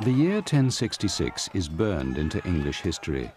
The year 1066 is burned into English history.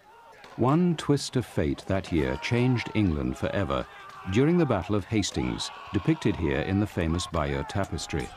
One twist of fate that year changed England forever during the Battle of Hastings, depicted here in the famous Bayeux tapestry.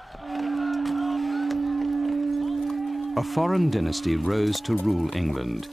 A foreign dynasty rose to rule England,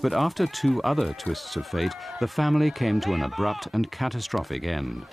but after two other twists of fate, the family came to an abrupt and catastrophic end.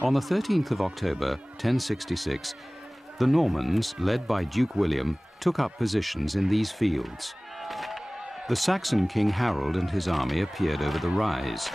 On the 13th of October, 1066, the Normans, led by Duke William, took up positions in these fields. The Saxon King Harold and his army appeared over the Rise.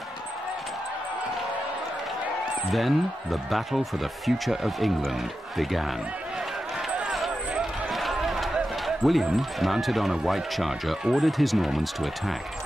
Then the battle for the future of England began. William, mounted on a white charger, ordered his Normans to attack.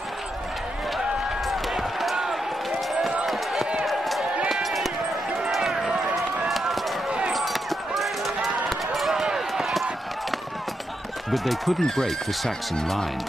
But they couldn't break the Saxon line.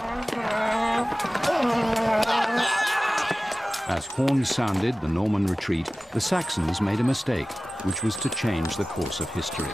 As horns sounded the Norman retreat, the Saxons made a mistake, which was to change the course of history.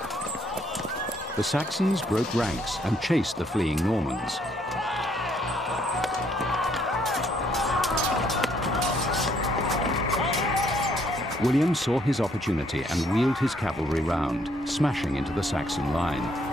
The Saxons broke ranks and chased the fleeing Normans. William saw his opportunity and wheeled his cavalry round, smashing into the Saxon line.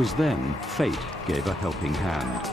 Was then fate gave a helping hand.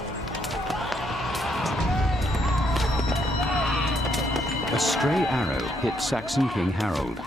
A stray arrow hit Saxon King Harold.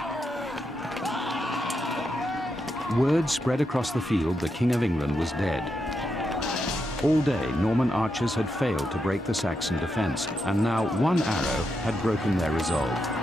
Word spread across the field the King of England was dead. All day, Norman archers had failed to break the Saxon defense, and now one arrow had broken their resolve.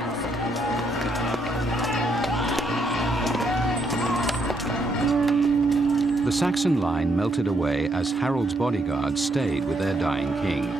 The Saxon line melted away as Harold's bodyguards stayed with their dying king,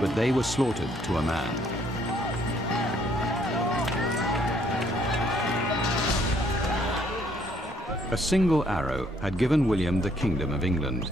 but they were slaughtered to a man. A single arrow had given William the kingdom of England,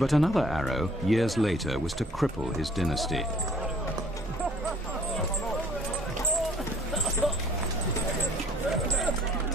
but another arrow, years later, was to cripple his dynasty.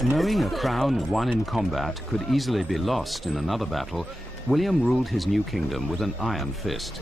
Knowing a crown won in combat could easily be lost in another battle, William ruled his new kingdom with an iron fist.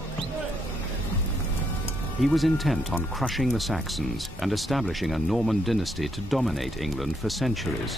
He was intent on crushing the Saxons and establishing a Norman dynasty to dominate England for centuries.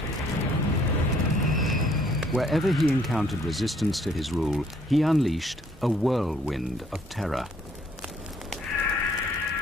Wherever he encountered resistance to his rule, he unleashed a whirlwind of terror.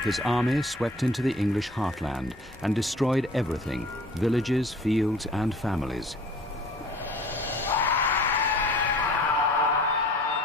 His army swept into the English heartland and destroyed everything, villages, fields and families.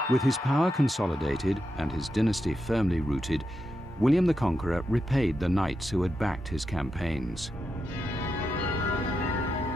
With his power consolidated and his dynasty firmly rooted, William the Conqueror repaid the knights who had backed his campaigns.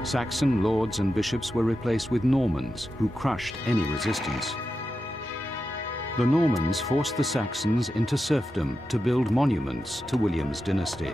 Saxon lords and bishops were replaced with Normans who crushed any resistance. The Normans forced the Saxons into serfdom to build monuments to William's dynasty.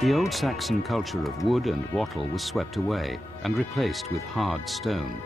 The old Saxon culture of wood and wattle was swept away and replaced with hard stone.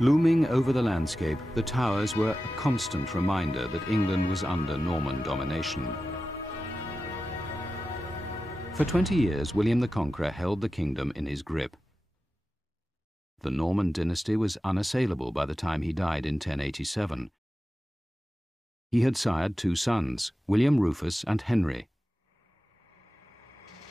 Looming over the landscape, the towers were a constant reminder that England was under Norman domination. For 20 years, William the Conqueror held the kingdom in his grip. The Norman dynasty was unassailable by the time he died in 1087. He had sired two sons, William Rufus and Henry.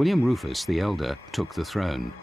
William Rufus, the elder, took the throne.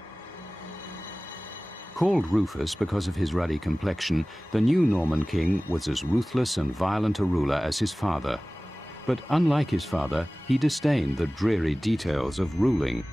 Called Rufus because of his ruddy complexion, the new Norman king was as ruthless and violent a ruler as his father. But unlike his father, he disdained the dreary details of ruling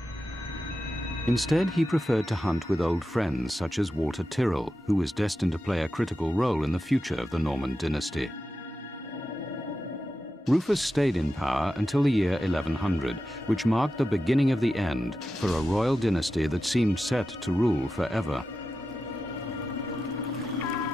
Instead, he preferred to hunt with old friends such as Walter Tyrrell, who was destined to play a critical role in the future of the Norman dynasty. Rufus stayed in power until the year 1100, which marked the beginning of the end for a royal dynasty that seemed set to rule forever.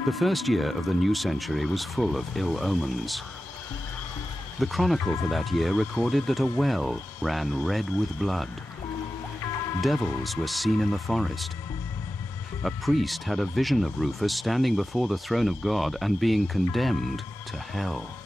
The first year of the new century was full of ill omens. The chronicle for that year recorded that a well ran red with blood. Devils were seen in the forest. A priest had a vision of Rufus standing before the throne of God and being condemned to hell.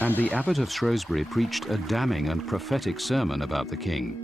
And the abbot of Shrewsbury preached a damning and prophetic sermon about the king.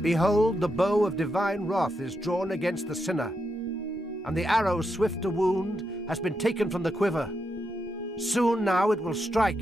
Behold, the bow of divine wrath is drawn against the sinner, and the arrow swift to wound has been taken from the quiver. Soon now it will strike.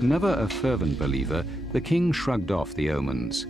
Never a fervent believer, the king shrugged off the omens.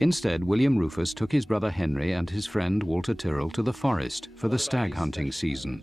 Instead, William Rufus took his brother Henry and his friend Walter Tyrrell to the forest for the stag hunting season.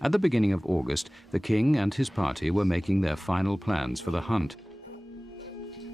At the beginning of August, the king and his party were making their final plans for the hunt.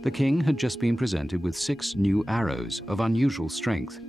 The king had just been presented with six new arrows of unusual strength.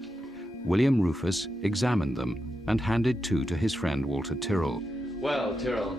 William Rufus examined them and handed two to his friend Walter Tyrrell. Well, Tyrrell,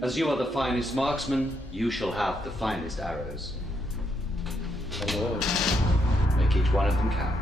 as you are the finest marksman, you shall have the finest arrows. Hello. Make each one of them count.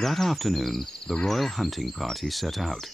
That afternoon, the royal hunting party set out.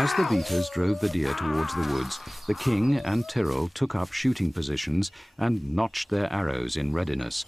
As the beaters drove the deer towards the woods, the king and Tyrrell took up shooting positions and notched their arrows in readiness.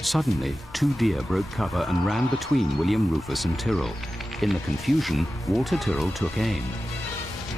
Suddenly, two deer broke cover and ran between William Rufus and Tyrrell. In the confusion, Walter Tyrrell took aim.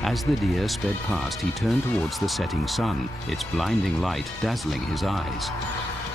As the deer sped past, he turned towards the setting sun, its blinding light dazzling his eyes.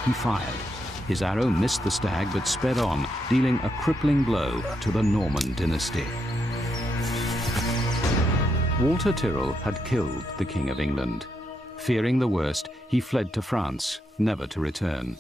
He fired. His arrow missed the stag but sped on, dealing a crippling blow to the Norman dynasty. Walter Tyrrell had killed the King of England. Fearing the worst, he fled to France, never to return.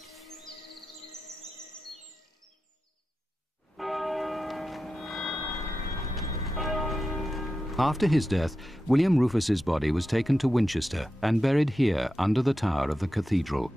After his death, William Rufus's body was taken to Winchester and buried here under the tower of the cathedral.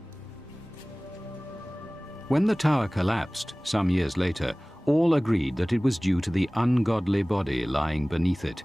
When the tower collapsed, some years later, all agreed that it was due to the ungodly body lying beneath it.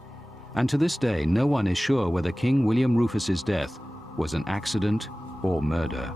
And to this day, no one is sure whether King William Rufus's death was an accident or murder.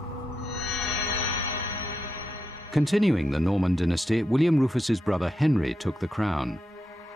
Continuing the Norman dynasty, William Rufus's brother Henry took the crown.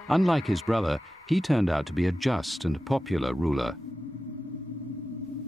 Unlike his brother, he turned out to be a just and popular ruler.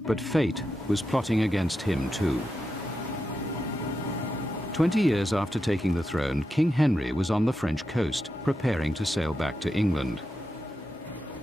But fate was plotting against him too. Twenty years after taking the throne, King Henry was on the French coast, preparing to sail back to England.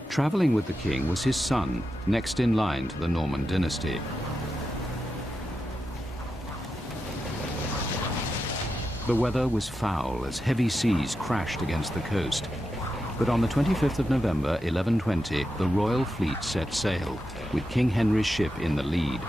Traveling with the king was his son, next in line to the Norman dynasty. The weather was foul as heavy seas crashed against the coast. But on the 25th of November 1120, the royal fleet set sail, with King Henry's ship in the lead.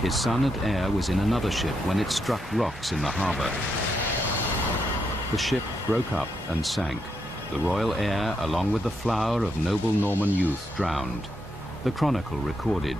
His son and heir was in another ship when it struck rocks in the harbour. The ship broke up and sank. The royal heir, along with the flower of noble Norman youth, drowned. The chronicle recorded.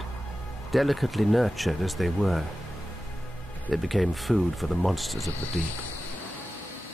Delicately nurtured as they were, they became food for the monsters of the deep.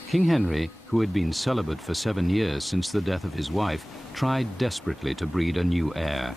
King Henry, who had been celibate for seven years since the death of his wife, tried desperately to breed a new heir.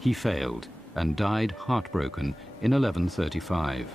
He failed and died heartbroken in 1135.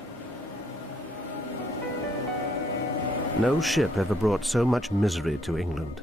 No ship ever brought so much misery to England.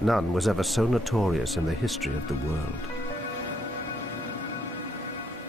None was ever so notorious in the history of the world.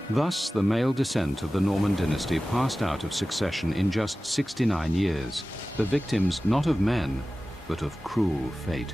Thus, the male descent of the Norman dynasty passed out of succession in just 69 years, the victims not of men, but of cruel fate.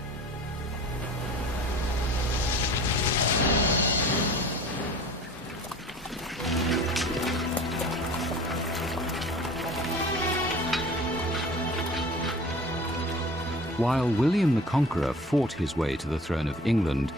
While William the Conqueror fought his way to the throne of England,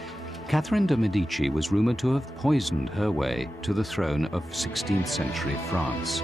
Catherine de' Medici was rumored to have poisoned her way to the throne of 16th century France.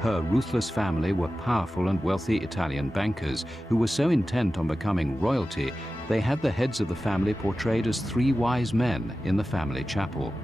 Her ruthless family were powerful and wealthy Italian bankers who were so intent on becoming royalty, they had the heads of the family portrayed as three wise men in the family chapel.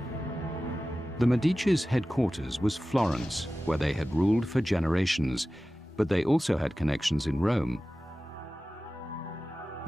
The Medici's headquarters was Florence, where they had ruled for generations, but they also had connections in Rome.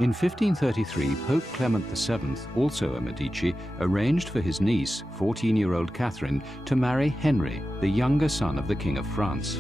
In 1533, Pope Clement VII, also a Medici, arranged for his niece, 14-year-old Catherine, to marry Henry, the younger son of the King of France.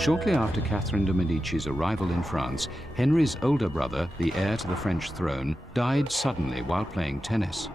Shortly after Catherine de' Medici's arrival in France, Henry's older brother, the heir to the French throne, died suddenly while playing tennis.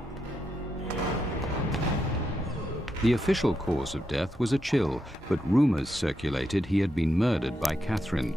The official cause of death was a chill, but rumors circulated he had been murdered by Catherine.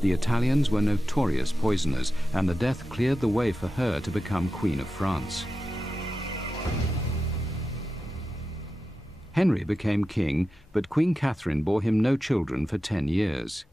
The Italians were notorious poisoners, and the death cleared the way for her to become Queen of France. Henry became king, but Queen Catherine bore him no children for 10 years.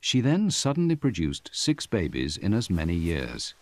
She then suddenly produced six babies in as many years.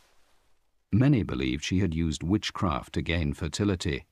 Many believed she had used witchcraft to gain fertility.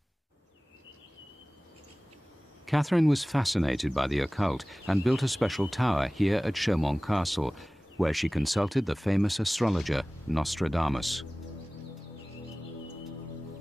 Catherine was fascinated by the occult and built a special tower here at Chaumont Castle, where she consulted the famous astrologer Nostradamus.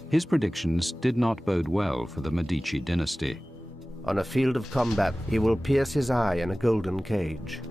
His predictions did not bode well for the Medici dynasty. On a field of combat, he will pierce his eye in a golden cage.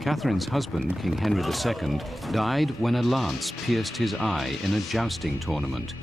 Catherine's husband, King Henry II, died when a lance pierced his eye in a jousting tournament.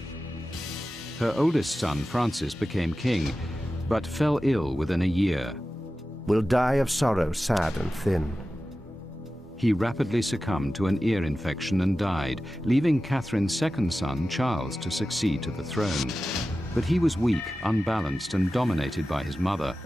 Her oldest son, Francis, became king, but fell ill within a year. Will die of sorrow, sad and thin. He rapidly succumbed to an ear infection and died, leaving Catherine's second son, Charles, to succeed to the throne. But he was weak, unbalanced, and dominated by his mother.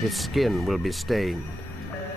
His skin will be stained.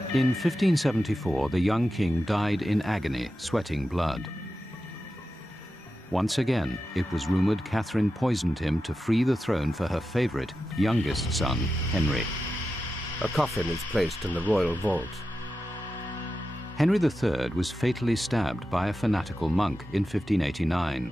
In 1574, the young king died in agony, sweating blood. Once again, it was rumored Catherine poisoned him to free the throne for her favorite, youngest son, Henry. A coffin is placed in the royal vault. Henry III was fatally stabbed by a fanatical monk in 1589.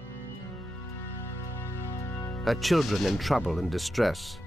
Her children in trouble and distress.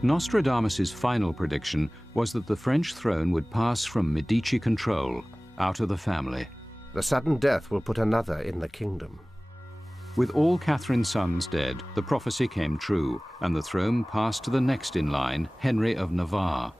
Nostradamus's final prediction was that the French throne would pass from Medici control out of the family. The sudden death will put another in the kingdom. With all Catherine's sons dead, the prophecy came true, and the throne passed to the next in line, Henry of Navarre.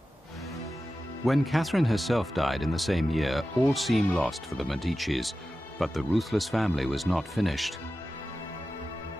When Catherine herself died in the same year, all seemed lost for the Medicis, but the ruthless family was not finished.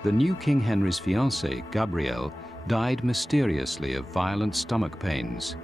The new King Henry's fiancée, Gabrielle, died mysteriously of violent stomach pains.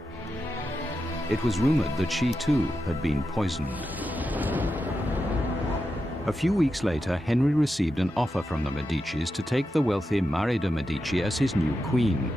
It was rumored that she too had been poisoned. A few weeks later, Henry received an offer from the Medicis to take the wealthy Marie de' Medici as his new queen.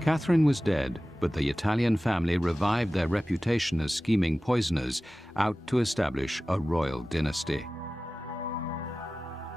Catherine was dead, but the Italian family revived their reputation as scheming poisoners out to establish a royal dynasty.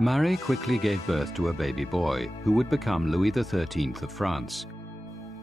Marie quickly gave birth to a baby boy who would become Louis XIII of France.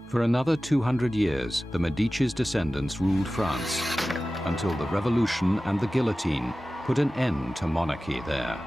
For another 200 years, the Medici's descendants ruled France until the revolution and the guillotine put an end to monarchy there.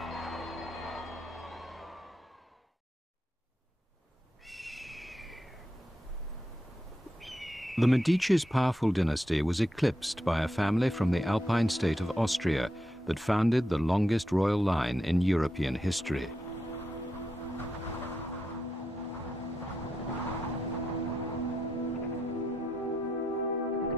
The Medici's powerful dynasty was eclipsed by a family from the Alpine state of Austria that founded the longest royal line in European history.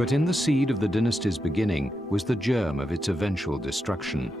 But in the seed of the dynasty's beginning was the germ of its eventual destruction.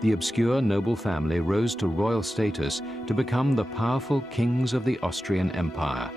The obscure noble family rose to royal status to become the powerful kings of the Austrian Empire.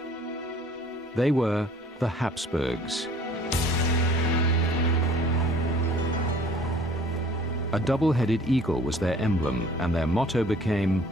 They were the Habsburgs. A double-headed eagle was their emblem, and their motto became,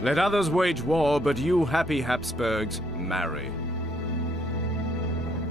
Let others wage war, but you happy Habsburgs, marry.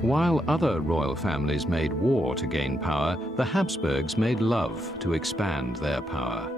While other royal families made war to gain power, the Habsburgs made love to expand their power.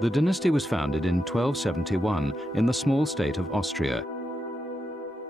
The dynasty was founded in 1271 in the small state of Austria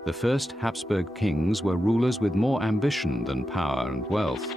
the first Habsburg kings were rulers with more ambition than power and wealth.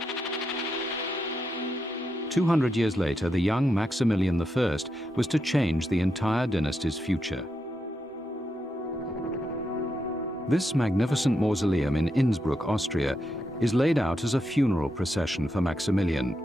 200 years later, the young Maximilian I was to change the entire dynasty's future. This magnificent mausoleum in Innsbruck, Austria, is laid out as a funeral procession for Maximilian.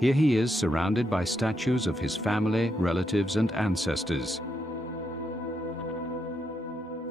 Here he is surrounded by statues of his family, relatives and ancestors.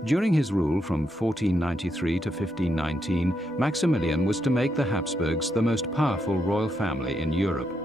During his rule from 1493 to 1519, Maximilian was to make the Habsburgs the most powerful royal family in Europe.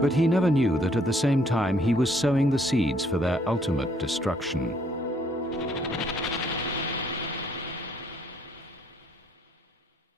But he never knew that at the same time he was sowing the seeds for their ultimate destruction.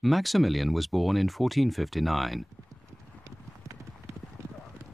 Maximilian was born in 1459.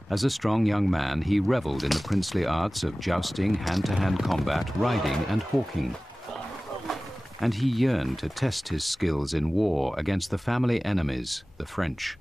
As a strong young man, he reveled in the princely arts of jousting, hand-to-hand -hand combat, riding and hawking. And he yearned to test his skills in war against the family enemies, the French.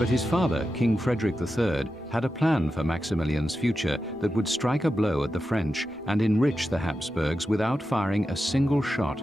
But his father, King Frederick III, had a plan for Maximilian's future that would strike a blow at the French and enrich the Habsburgs without firing a single shot.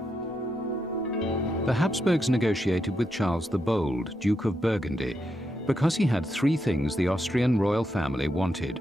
The Habsburgs negotiated with Charles the Bold, Duke of Burgundy, because he had three things the Austrian royal family wanted.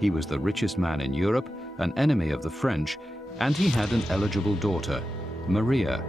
He was the richest man in Europe, an enemy of the French, and he had an eligible daughter, Maria,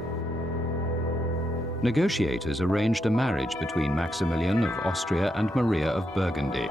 negotiators arranged a marriage between Maximilian of Austria and Maria of Burgundy.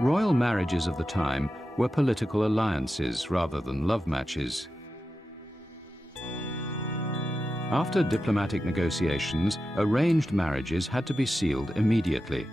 Royal marriages of the time were political alliances rather than love matches. After diplomatic negotiations, arranged marriages had to be sealed immediately.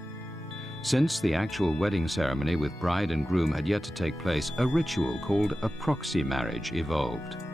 Since the actual wedding ceremony with bride and groom had yet to take place, a ritual called a proxy marriage evolved.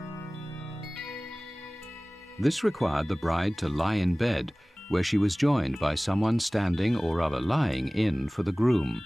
This required the bride to lie in bed, where she was joined by someone standing or rather lying in for the groom.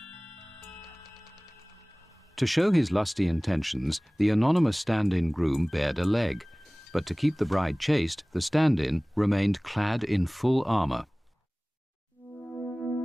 To show his lusty intentions, the anonymous stand-in groom bared a leg, but to keep the bride chaste, the stand-in remained clad in full armor.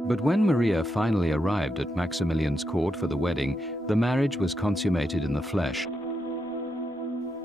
But when Maria finally arrived at Maximilian's court for the wedding, the marriage was consummated in the flesh,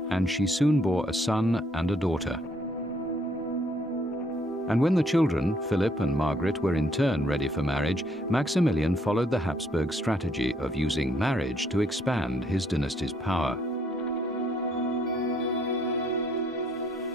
and she soon bore a son and a daughter. And when the children, Philip and Margaret, were in turn ready for marriage, Maximilian followed the Habsburg strategy of using marriage to expand his dynasty's power.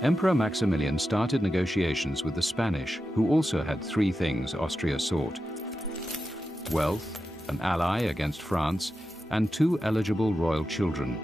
Emperor Maximilian started negotiations with the Spanish, who also had three things Austria sought. Wealth, an ally against France, and two eligible royal children.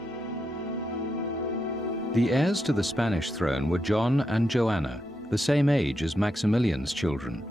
The heirs to the Spanish throne were John and Joanna, the same age as Maximilian's children.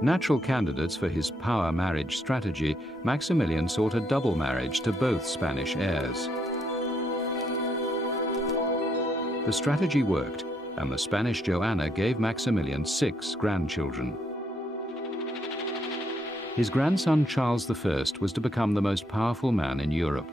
Natural candidates for his power marriage strategy, Maximilian sought a double marriage to both Spanish heirs. The strategy worked, and the Spanish Joanna gave Maximilian six grandchildren. His grandson Charles I was to become the most powerful man in Europe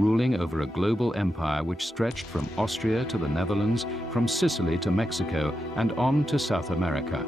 ruling over a global empire which stretched from Austria to the Netherlands, from Sicily to Mexico, and on to South America.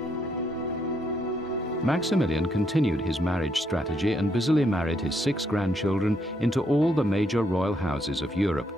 Maximilian continued his marriage strategy and busily married his six grandchildren into all the major royal houses of Europe.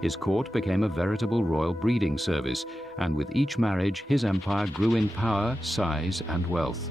His court became a veritable royal breeding service, and with each marriage his empire grew in power, size and wealth.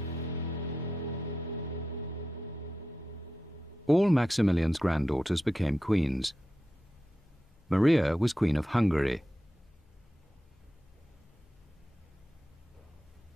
All Maximilian's granddaughters became queens. Maria was Queen of Hungary.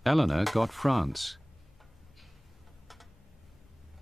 Eleanor got France.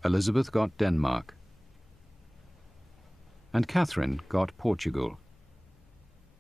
Elizabeth got Denmark. And Catherine got Portugal.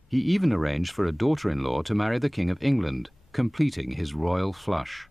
He even arranged for a daughter-in-law to marry the King of England, completing his royal flush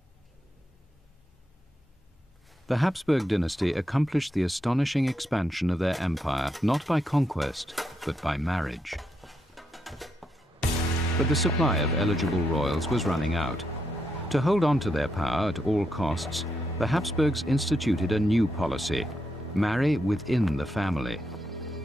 the Habsburg dynasty accomplished the astonishing expansion of their empire not by conquest, but by marriage. But the supply of eligible royals was running out. To hold on to their power at all costs, the Habsburgs instituted a new policy, marry within the family.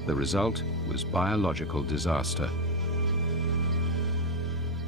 The result was biological disaster.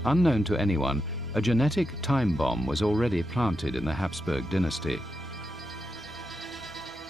Unknown to anyone, a genetic time bomb was already planted in the Habsburg dynasty.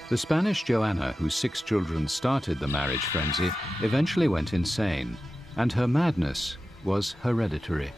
The Spanish Joanna, whose six children started the marriage frenzy, eventually went insane, and her madness was hereditary.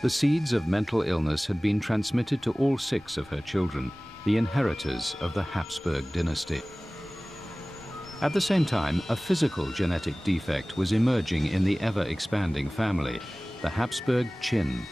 The seeds of mental illness had been transmitted to all six of her children, the inheritors of the Habsburg dynasty. At the same time, a physical genetic defect was emerging in the ever-expanding family, the Habsburg chin.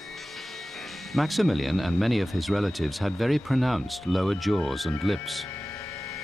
Maximilian and many of his relatives had very pronounced lower jaws and lips.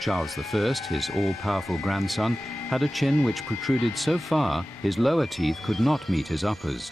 Charles I, his all-powerful grandson, had a chin which protruded so far his lower teeth could not meet his uppers.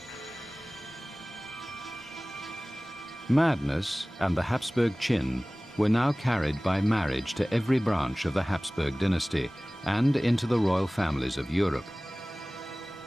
Madness and the Habsburg chin were now carried by marriage to every branch of the Habsburg dynasty and into the royal families of Europe.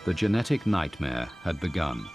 The genetic nightmare had begun.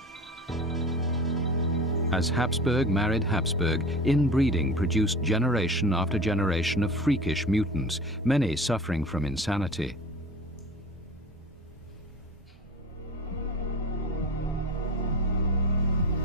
As Habsburg married Habsburg, inbreeding produced generation after generation of freakish mutants, many suffering from insanity.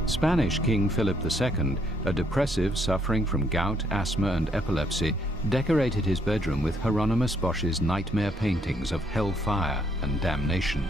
Spanish King Philip II, a depressive suffering from gout, asthma and epilepsy, decorated his bedroom with Hieronymus Bosch's nightmare paintings of hellfire and damnation.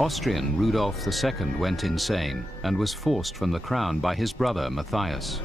Austrian Rudolf II went insane and was forced from the crown by his brother Matthias.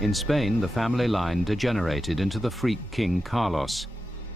In Spain, the family line degenerated into the freak king Carlos,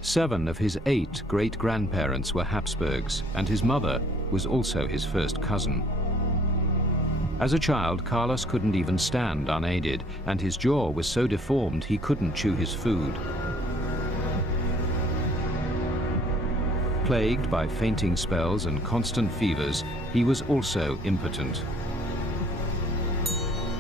Seven of his eight great-grandparents were Habsburgs, and his mother was also his first cousin. As a child, Carlos couldn't even stand unaided, and his jaw was so deformed he couldn't chew his food. Plagued by fainting spells and constant fevers, he was also impotent.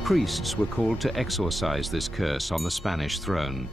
Priests were called to exorcise this curse on the Spanish throne.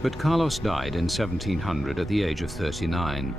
But Carlos died in 1700 at the age of 39.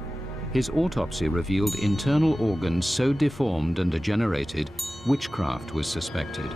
His autopsy revealed internal organs so deformed and degenerated, witchcraft was suspected.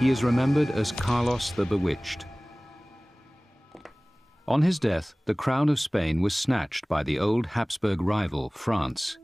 He is remembered as Carlos the Bewitched. On his death, the crown of Spain was snatched by the old Habsburg rival, France.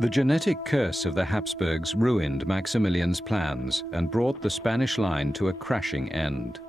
The genetic curse of the Habsburgs ruined Maximilian's plans and brought the Spanish line to a crashing end.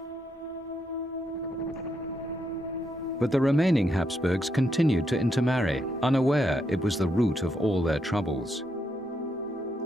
But the remaining Habsburgs continued to intermarry, unaware it was the root of all their troubles.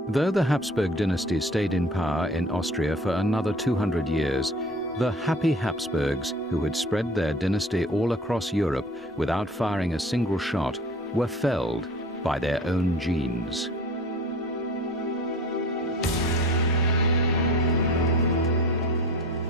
Though the Habsburg dynasty stayed in power in Austria for another 200 years, the happy Habsburgs, who had spread their dynasty all across Europe without firing a single shot, were felled by their own genes.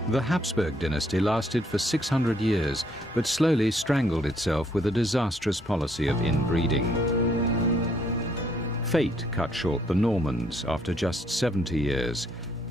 The Habsburg dynasty lasted for 600 years, but slowly strangled itself with a disastrous policy of inbreeding. Fate cut short the Normans after just 70 years,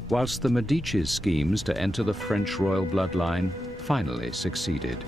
whilst the Medici's schemes to enter the French royal bloodline finally succeeded.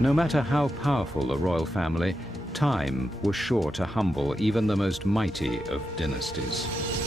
No matter how powerful the royal family, time was sure to humble even the most mighty of dynasties.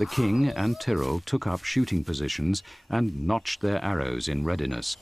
The king and Tyrrell took up shooting positions and notched their arrows in readiness.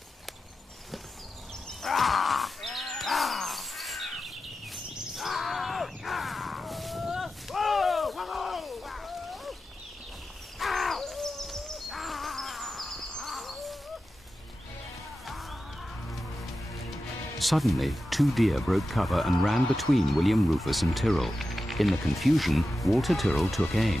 Suddenly, two deer broke cover and ran between William Rufus and Tyrrell. In the confusion, Walter Tyrrell took aim.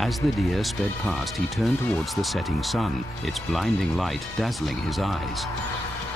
As the deer sped past, he turned towards the setting sun, its blinding light dazzling his eyes.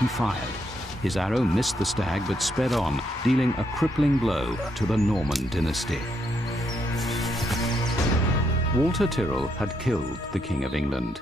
He fired. His arrow missed the stag but sped on, dealing a crippling blow to the Norman dynasty. Walter Tyrrell had killed the King of England.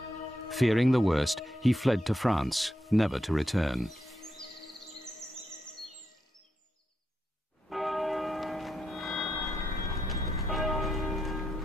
Fearing the worst, he fled to France, never to return.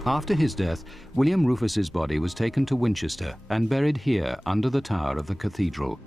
After his death, William Rufus's body was taken to Winchester and buried here under the tower of the cathedral.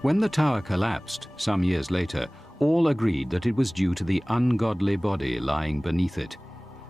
When the tower collapsed, some years later, All agreed that it was due to the ungodly body lying beneath it.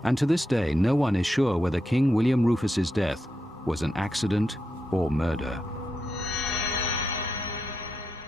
And to this day, no one is sure whether King William Rufus's death was an accident or murder.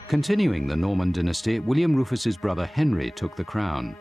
Continuing the Norman dynasty, William Rufus's brother Henry took the crown.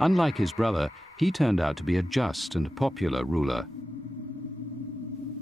Unlike his brother, he turned out to be a just and popular ruler.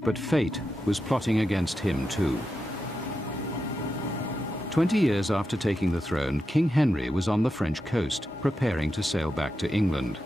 But fate was plotting against him too. Twenty years after taking the throne, King Henry was on the French coast, preparing to sail back to England.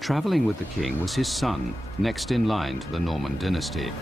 Traveling with the king was his son, next in line to the Norman dynasty.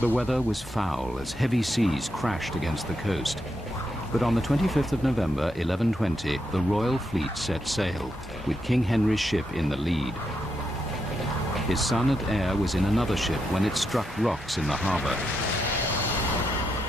The weather was foul as heavy seas crashed against the coast. But on the 25th of November, 1120, the royal fleet set sail, with King Henry's ship in the lead. His son and heir was in another ship when it struck rocks in the harbour.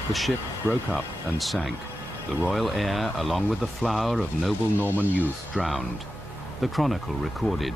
The ship broke up and sank. The royal heir, along with the flower of noble Norman youth, drowned. The chronicle recorded.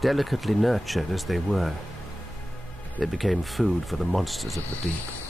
Delicately nurtured as they were, they became food for the monsters of the deep.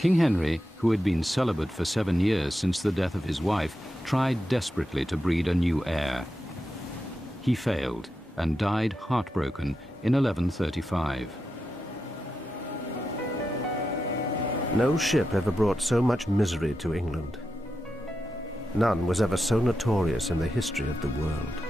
King Henry, who had been celibate for seven years since the death of his wife, tried desperately to breed a new heir. He failed and died heartbroken in 1135. No ship ever brought so much misery to England. None was ever so notorious in the history of the world.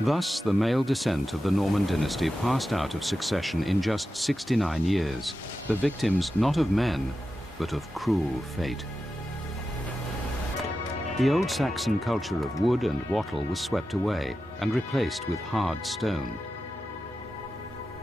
Thus, the male descent of the Norman dynasty passed out of succession in just 69 years, the victims not of men, but of cruel fate. The old Saxon culture of wood and wattle was swept away and replaced with hard stone.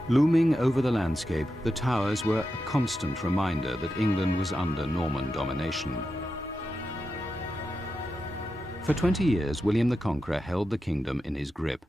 Looming over the landscape, the towers were a constant reminder that England was under Norman domination. For 20 years, William the Conqueror held the kingdom in his grip.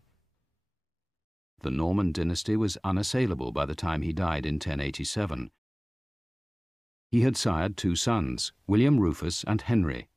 The Norman dynasty was unassailable by the time he died in 1087. He had sired two sons, William Rufus and Henry.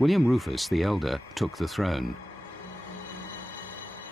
William Rufus the elder took the throne.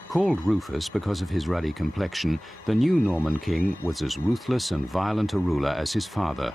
Called Rufus because of his ruddy complexion, the new Norman king was as ruthless and violent a ruler as his father.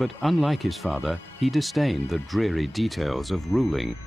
But unlike his father, he disdained the dreary details of ruling.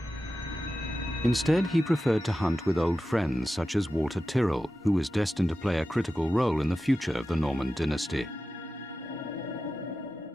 Instead, he preferred to hunt with old friends such as Walter Tyrrell, who was destined to play a critical role in the future of the Norman dynasty.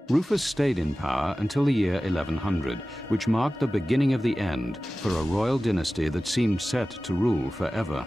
Rufus stayed in power until the year 1100, which marked the beginning of the end for a royal dynasty that seemed set to rule forever.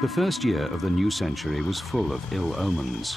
The first year of the new century was full of ill omens.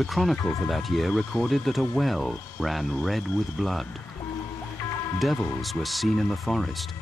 The chronicle for that year recorded that a well ran red with blood. Devils were seen in the forest.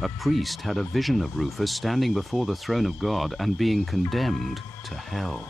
A priest had a vision of Rufus standing before the throne of God and being condemned to hell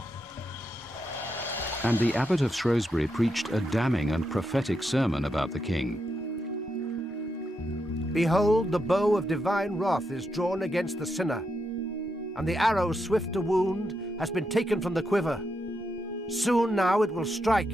and the abbot of Shrewsbury preached a damning and prophetic sermon about the king. Behold, the bow of divine wrath is drawn against the sinner, and the arrow swift to wound has been taken from the quiver. Soon now it will strike.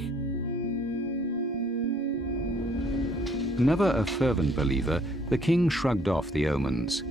Never a fervent believer, the king shrugged off the omens.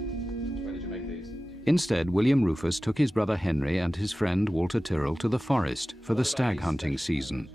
Instead, William Rufus took his brother Henry and his friend Walter Tyrrell to the forest for the stag hunting season.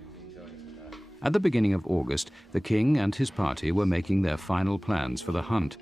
At the beginning of August, the king and his party were making their final plans for the hunt.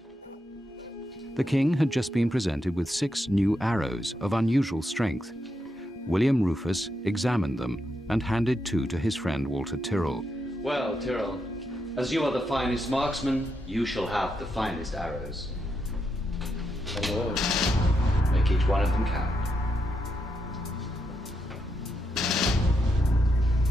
The king had just been presented with six new arrows of unusual strength. William Rufus examined them and handed two to his friend Walter Tyrrell. Well, Tyrrell, as you are the finest marksman, you shall have the finest arrows. Hello make each one of them count.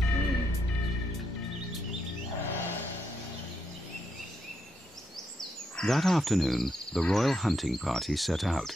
Hmm. That afternoon, the royal hunting party set out.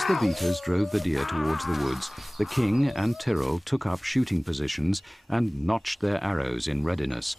As the beaters drove the deer towards the woods, the king and Tyrrell took up shooting positions and notched their arrows in readiness.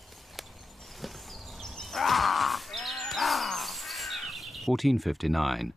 1459.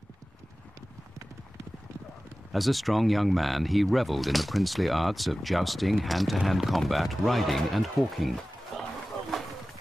As a strong young man, he revelled in the princely arts of jousting, hand-to-hand -hand combat, riding and hawking.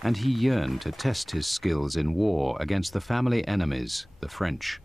and he yearned to test his skills in war against the family enemies, the French.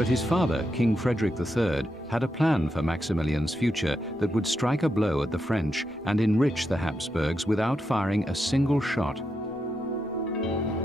But his father, King Frederick III, had a plan for Maximilian's future that would strike a blow at the French and enrich the Habsburgs without firing a single shot.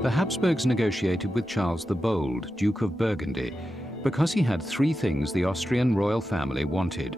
The Habsburgs negotiated with Charles the Bold, Duke of Burgundy, because he had three things the Austrian royal family wanted.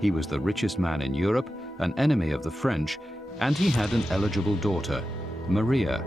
He was the richest man in Europe, an enemy of the French, and he had an eligible daughter, Maria.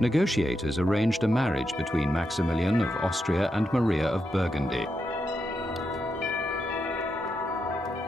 Negotiators arranged a marriage between Maximilian of Austria and Maria of Burgundy.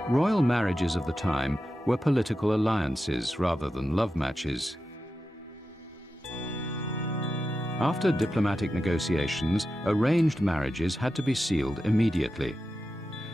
Royal marriages of the time were political alliances rather than love matches. After diplomatic negotiations, arranged marriages had to be sealed immediately.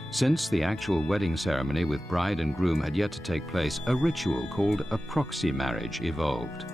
Since the actual wedding ceremony with bride and groom had yet to take place, a ritual called a proxy marriage evolved.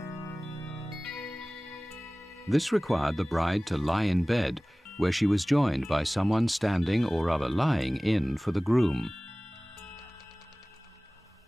This required the bride to lie in bed, where she was joined by someone standing or rather lying in for the groom.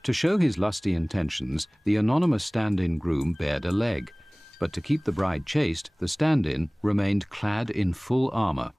To show his lusty intentions, the anonymous stand-in groom bared a leg, but to keep the bride chaste, the stand-in remained clad in full armor.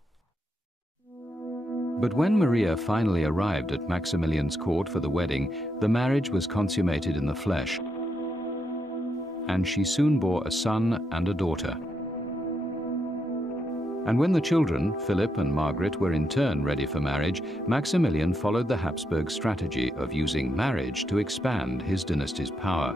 But when Maria finally arrived at Maximilian's court for the wedding, the marriage was consummated in the flesh. And she soon bore a son and a daughter. And when the children, Philip and Margaret, were in turn ready for marriage, Maximilian followed the Habsburg strategy of using marriage to expand his dynasty's power.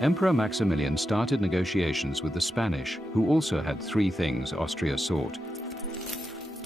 Emperor Maximilian started negotiations with the Spanish, who also had three things Austria sought.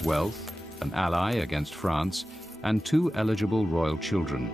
Wealth, an ally against France, and two eligible royal children.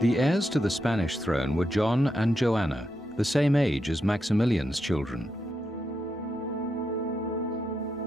The heirs to the Spanish throne were John and Joanna, the same age as Maximilian's children.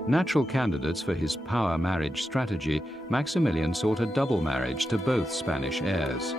Natural candidates for his power marriage strategy, Maximilian sought a double marriage to both Spanish heirs.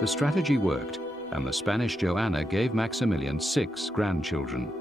The strategy worked, and the Spanish Joanna gave Maximilian six grandchildren.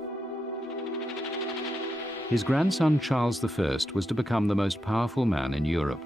His grandson Charles I was to become the most powerful man in Europe,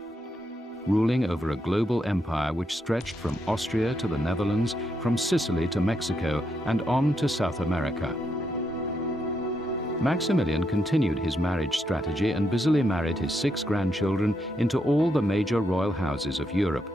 ruling over a global empire which stretched from Austria to the Netherlands, from Sicily to Mexico, and on to South America. Maximilian continued his marriage strategy and busily married his six grandchildren into all the major royal houses of Europe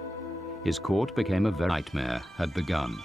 his court became a nightmare had begun.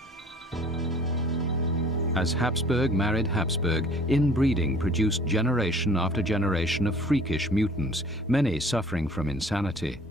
As Habsburg married Habsburg, inbreeding produced generation after generation of freakish mutants, many suffering from insanity.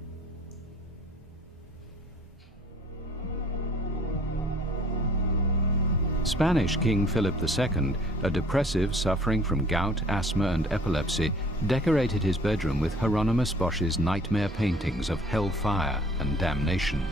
Spanish King Philip II, a depressive suffering from gout, asthma and epilepsy, decorated his bedroom with Hieronymus Bosch's nightmare paintings of hellfire and damnation.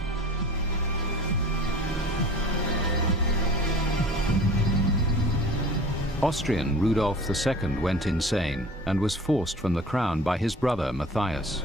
Austrian Rudolf II went insane and was forced from the crown by his brother Matthias.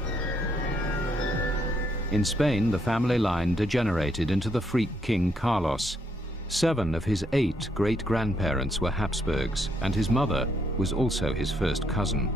In Spain, the family line degenerated into the freak king Carlos. Seven of his eight great-grandparents were Habsburgs, and his mother was also his first cousin.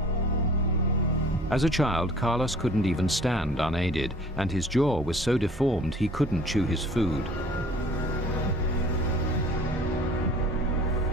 As a child, Carlos couldn't even stand unaided, and his jaw was so deformed he couldn't chew his food.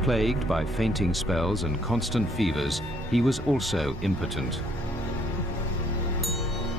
Plagued by fainting spells and constant fevers, he was also impotent.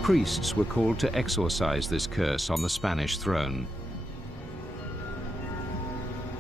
Priests were called to exorcise this curse on the Spanish throne.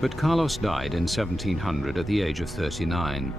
But Carlos died in 1700 at the age of 39.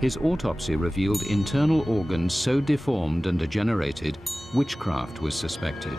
His autopsy revealed internal organs so deformed and degenerated, witchcraft was suspected.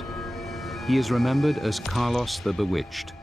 He is remembered as Carlos the Bewitched,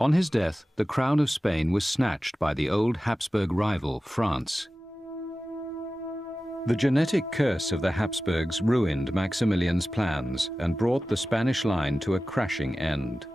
on his death, the crown of Spain was snatched by the old Habsburg rival, France. The genetic curse of the Habsburgs ruined Maximilian's plans and brought the Spanish line to a crashing end.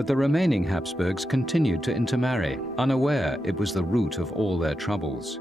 But the remaining Habsburgs continued to intermarry, unaware it was the root of all their troubles.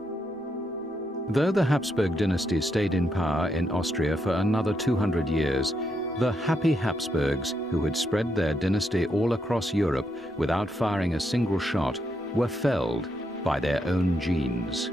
Though the Habsburg dynasty stayed in power in Austria for another 200 years, the happy Habsburgs, who had spread their dynasty all across Europe without firing a single shot, were felled by their own genes.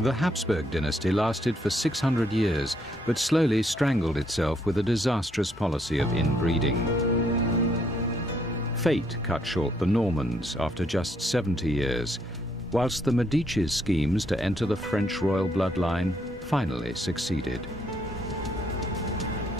The Habsburg dynasty lasted for 600 years, but slowly strangled itself with a disastrous policy of inbreeding. Fate cut short the Normans after just 70 years, whilst the Medici's schemes to enter the French royal bloodline finally succeeded.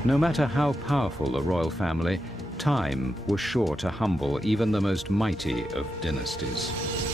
No matter how powerful the royal family, time was sure to humble even the most mighty of dynasties.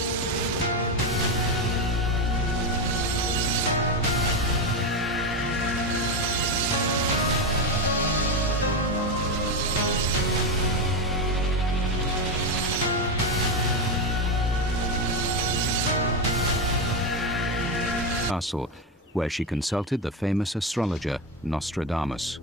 Where she consulted the famous astrologer Nostradamus.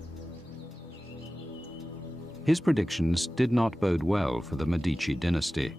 His predictions did not bode well for the Medici dynasty.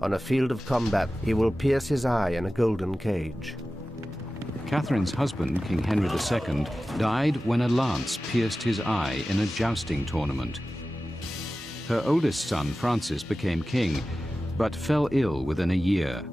On a field of combat, he will pierce his eye in a golden cage. Catherine's husband, King Henry II, died when a lance pierced his eye in a jousting tournament. Her oldest son, Francis, became king, but fell ill within a year.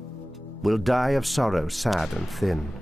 Will die of sorrow, sad and thin.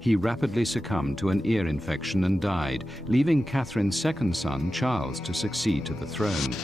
He rapidly succumbed to an ear infection and died, leaving Catherine's second son, Charles, to succeed to the throne.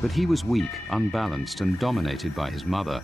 But he was weak, unbalanced, and dominated by his mother.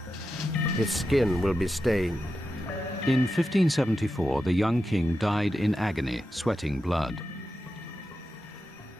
His skin will be stained. In 1574, the young king died in agony, sweating blood.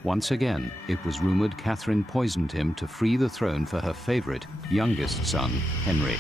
Once again, it was rumored Catherine poisoned him to free the throne for her favorite, youngest son, Henry.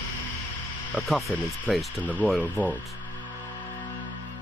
A coffin is placed in the royal vault.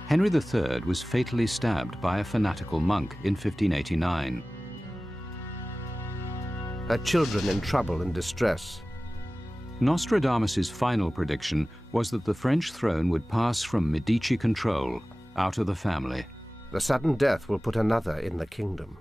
Henry III was fatally stabbed by a fanatical monk in 1589. Her children in trouble and distress. Nostradamus's final prediction was that the French throne would pass from Medici control out of the family. The sudden death will put another in the kingdom.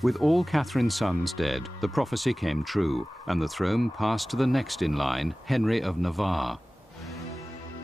With all Catherine's sons dead, the prophecy came true, and the throne passed to the next in line, Henry of Navarre.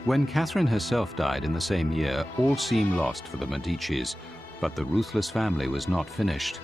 When Catherine herself died in the same year, all seemed lost for the Medicis, but the ruthless family was not finished.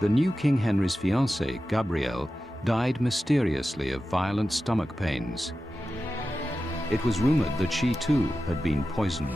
The new King Henry's fiancée, Gabrielle, died mysteriously of violent stomach pains. It was rumored that she too had been poisoned.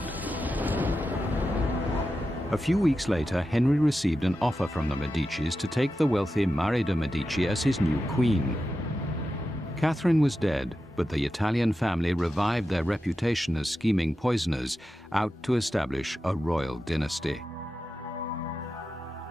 A few weeks later, Henry received an offer from the Medicis to take the wealthy Marie de Medici as his new queen. Catherine was dead, but the Italian family revived their reputation as scheming poisoners out to establish a royal dynasty.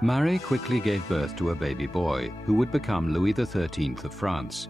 Marie quickly gave birth to a baby boy who would become Louis XIII of France.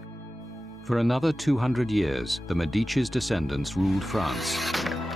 For another 200 years, the Medici's descendants ruled France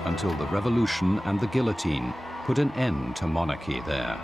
until the revolution and the guillotine put an end to monarchy there.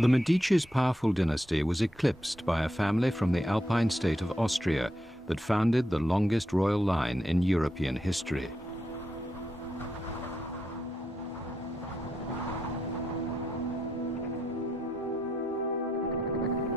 The Medici's powerful dynasty was eclipsed by a family from the Alpine state of Austria that founded the longest royal line in European history.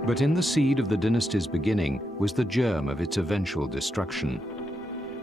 But in the seed of the dynasty's beginning was the germ of its eventual destruction.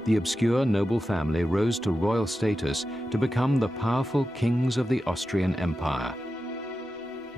The obscure noble family rose to royal status to become the powerful kings of the Austrian Empire.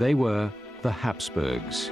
They were the Habsburgs.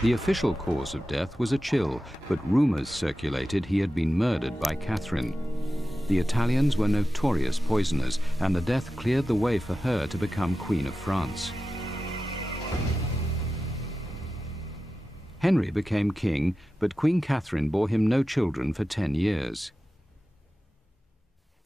The official cause of death was a chill, but rumors circulated he had been murdered by Catherine. The Italians were notorious poisoners, and the death cleared the way for her to become Queen of France. Henry became king, but Queen Catherine bore him no children for ten years.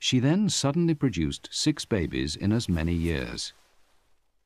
She then suddenly produced six babies in as many years.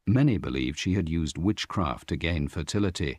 Many believed she had used witchcraft to gain fertility.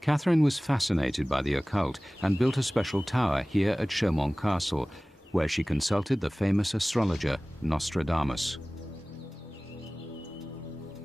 Catherine was fascinated by the occult and built a special tower here at Chaumont Castle, where she consulted the famous astrologer Nostradamus.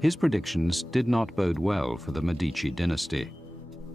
His predictions did not bode well for the Medici dynasty.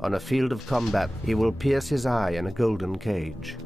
On a field of combat, he will pierce his eye in a golden cage.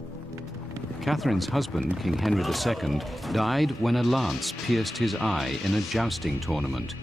Catherine's husband, King Henry II, died when a lance pierced his eye in a jousting tournament.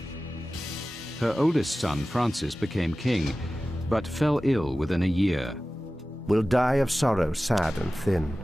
Her oldest son, Francis, became king, but fell ill within a year. Will die of sorrow, sad and thin.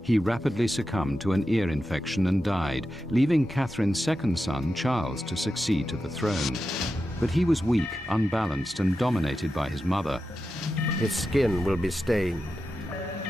He rapidly succumbed to an ear infection and died, leaving Catherine's second son, Charles, to succeed to the throne. But he was weak, unbalanced, and dominated by his mother. His skin will be stained.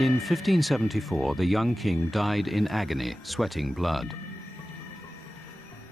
In 1574, the young king died in agony, sweating blood.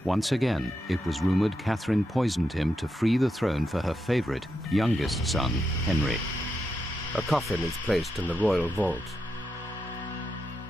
Once again, it was rumored Catherine poisoned him to free the throne for her favorite, youngest son, Henry. A coffin is placed in the royal vault.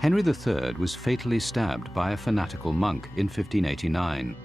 Henry III was fatally stabbed by a fanatical monk in 1589.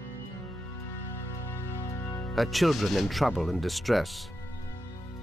Her children in trouble and distress.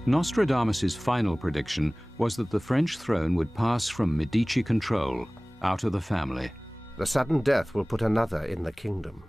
Nostradamus' final prediction was that the French throne would pass from Medici control out of the family. The sudden death will put another in the kingdom.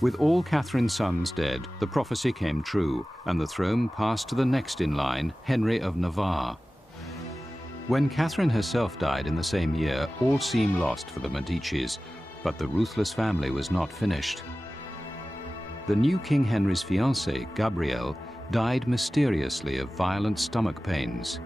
With all Catherine's sons dead, the prophecy came true, and the throne passed to the next in line, Henry of Navarre. When Catherine herself died in the same year, all seemed lost for the Medicis, but the ruthless family was not finished. The new King Henry's fiancée, Gabrielle, died mysteriously of violent stomach pains.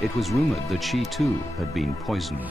It was rumored that she too had been poisoned.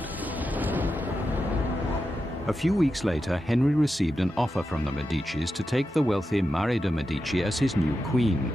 A few weeks later, Henry received an offer from the Medicis to take the wealthy Marie de' Medici as his new queen.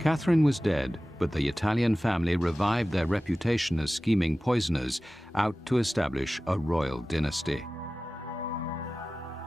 Catherine was dead, but the Italian family revived their reputation as scheming poisoners out to establish a royal dynasty.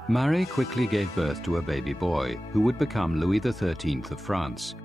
Marie quickly gave birth to a baby boy who would become Louis XIII of France.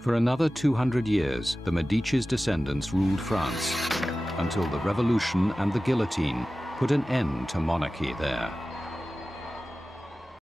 For another 200 years, the Medici's descendants ruled France until the revolution and the guillotine put an end to monarchy there.